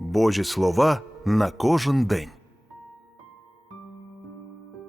Божі слова на кожен день.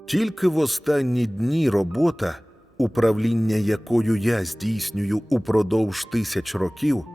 Тільки в останні дні робота, управління якою я здійснюю упродовж тисяч років,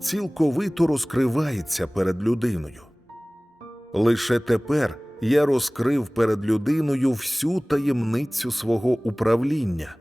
цілковито розкривається перед людиною. Лише тепер я розкрив перед людиною всю таємницю свого управління,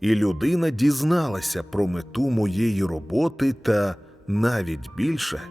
і людина дізналася про мету моєї роботи та навіть більше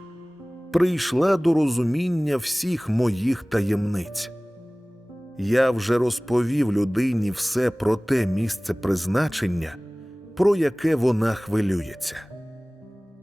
прийшла до розуміння всіх моїх таємниць. Я вже розповів людині все про те місце призначення, про яке вона хвилюється.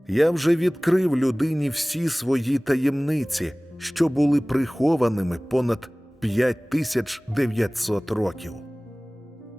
Я вже відкрив людині всі свої таємниці, що були прихованими понад 5900 років.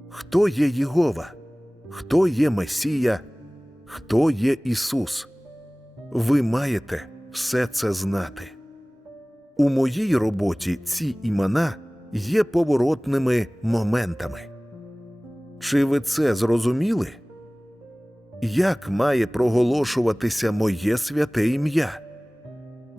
Хто є Єгова? Хто є Месія? Хто є Ісус? Ви маєте все це знати. У моїй роботі ці імена є поворотними моментами. Чи ви це зрозуміли? Як має проголошуватися моє святе ім'я?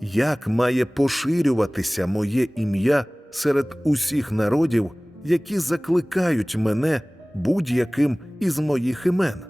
Як має поширюватися моє ім'я серед усіх народів, які закликають мене будь-яким із моїх імен?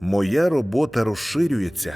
Моя робота розширюється,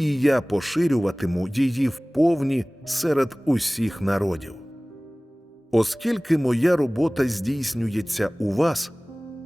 і я поширюватиму її вповні серед усіх народів. Оскільки моя робота здійснюється у вас,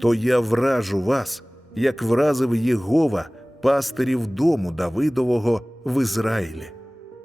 то я вражу вас, як вразив Єгова пастирів дому Давидового в Ізраїлі,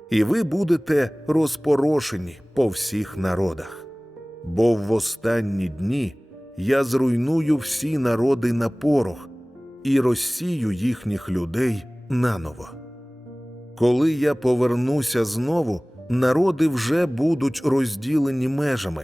і ви будете розпорошені по всіх народах. Бо в останні дні я зруйную всі народи на порох і розсію їхніх людей наново. Коли я повернуся знову, народи вже будуть розділені межами,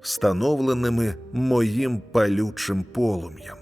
встановленими моїм палючим полум'ям.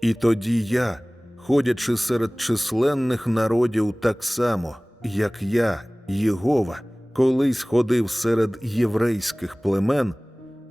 І тоді я, ходячи серед численних народів так само, як я, Єгова, колись ходив серед єврейських племен,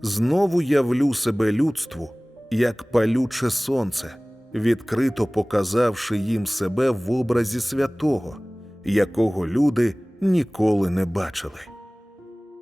знову явлю себе людству, як палюче сонце, відкрито показавши їм себе в образі святого, якого люди ніколи не бачили.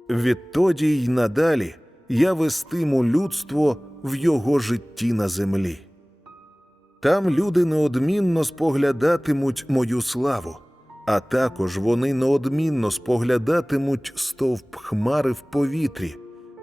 Відтоді й надалі я вестиму людство в його житті на землі. Там люди неодмінно споглядатимуть мою славу, а також вони неодмінно споглядатимуть стовп хмари в повітрі,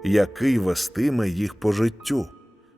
який вестиме їх по життю,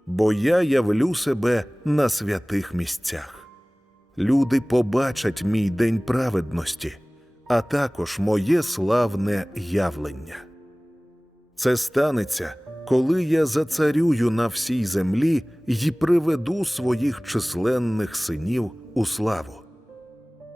бо я явлю себе на святих місцях. Люди побачать мій день праведності, а також моє славне явлення. Це станеться, коли я зацарюю на всій землі й приведу своїх численних синів у славу.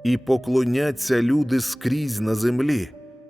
І поклоняться люди скрізь на землі,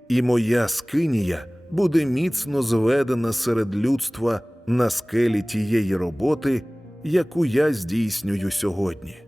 і моя скинія буде міцно зведена серед людства на скелі тієї роботи, яку я здійснюю сьогодні.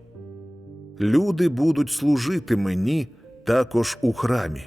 Люди будуть служити мені також у храмі.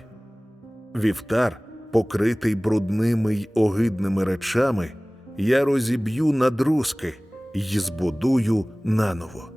Вівтар, покритий брудними й огидними речами, я розіб'ю на друзки й збудую наново.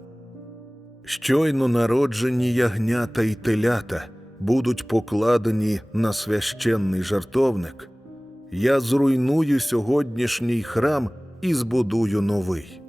Щойно народжені ягнята й телята будуть покладені на священний жартовник, я зруйную сьогоднішній храм і збудую новий.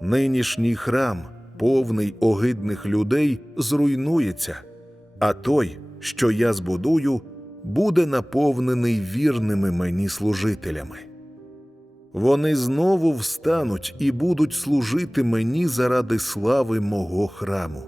Нинішній храм, повний огидних людей, зруйнується, а той, що я збудую, буде наповнений вірними мені служителями. Вони знову встануть і будуть служити мені заради слави мого храму.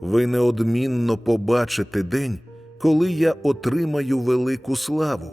Ви неодмінно побачите день, коли я отримаю велику славу,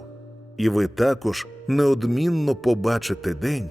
і ви також неодмінно побачите день,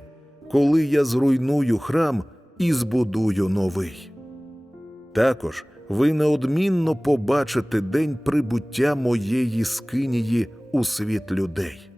коли я зруйную храм і збудую новий. Також ви неодмінно побачите день прибуття моєї скинії у світ людей.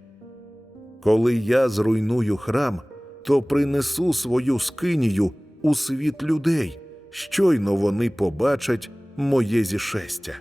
Коли я зруйную храм, то принесу свою скинію у світ людей, щойно вони побачать моє зішестя.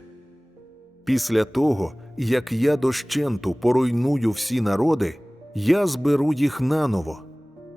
Після того, як я дощенту поруйную всі народи, я зберу їх наново,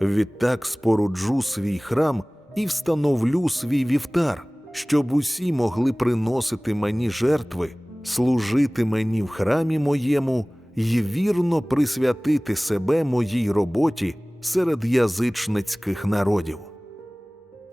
відтак споруджу свій храм і встановлю свій вівтар, щоб усі могли приносити мені жертви служити мені в храмі моєму і вірно присвятити себе моїй роботі серед язичницьких народів.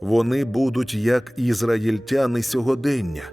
Вони будуть як ізраїльтяни сьогодення,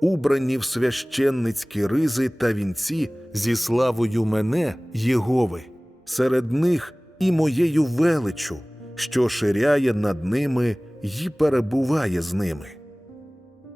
убрані в священницькі ризи та вінці зі славою мене, Єгови, серед них і моєю величу, що ширяє над ними й перебуває з ними.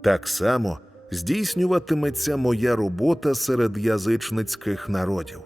Так само здійснюватиметься моя робота серед язичницьких народів.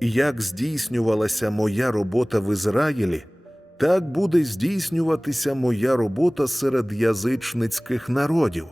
Як здійснювалася моя робота в Ізраїлі, так буде здійснюватися моя робота серед язичницьких народів,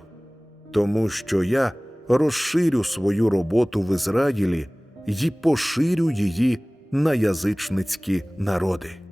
тому що я розширю свою роботу в Ізраїлі і поширю її на язичницькі народи.